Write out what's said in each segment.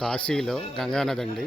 కాశీలో గంగానది అండి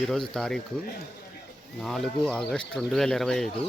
ఈరోజు తారీఖు నాలుగు ఆగస్ట్ రెండు వేల ఇరవై ఐదు.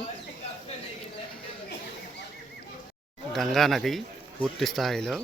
గంగానది పూర్తి స్థాయిలో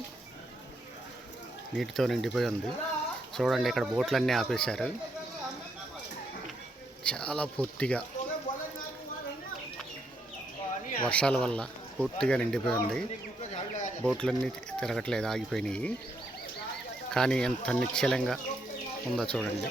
నీటితో నిండిపోయి ఉంది. చూడండి ఇక్కడ బోట్లన్నీ ఆపేశారు. చాలా పూర్తిగా వర్షాల వల్ల పూర్తిగా నిండిపోయి ఉంది. బోట్లన్నీ తిరగట్లేదు ఆగిపోయినాయి. కానీ ఎంత నిశ్చలంగా ఉందో చూడండి.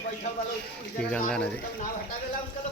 ఈ గంగా నది.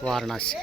వారణాసి.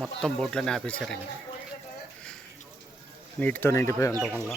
మొత్తం బోట్లన్నీ ఆపేశారండి. నీటితో నిండిపోయి ఉండడం వల్ల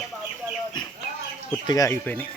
పూర్తిగా ఆగిపోయినాయి.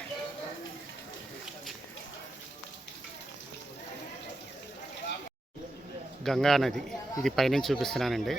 గంగా నది. ఇది పైనుంచి చూపిస్తున్నానండి.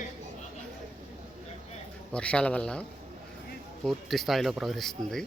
వర్షాల వల్ల పూర్తి స్థాయిలో ప్రవహిస్తుంది.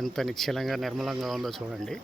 ఎంత నిశ్చలంగా నిర్మలంగా ఉందో చూడండి.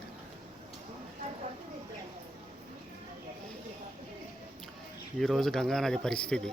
ఈరోజు గంగా నది పరిస్థితి.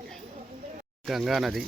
గంగా నది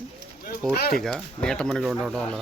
పూర్తిగా నీట మునిగి ఉండడం వల్ల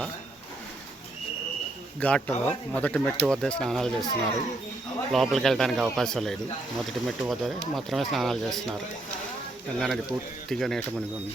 ఘాట్లో మొదటి మెట్టు వద్ద స్నానాలు చేస్తున్నారు. లోపలికి వెళ్ళడానికి అవకాశం లేదు. మొదటి మెట్టు వద్ద మాత్రమే స్నానాలు చేస్తున్నారు. గంగా నది పూర్తిగా నీటమని ఉంది.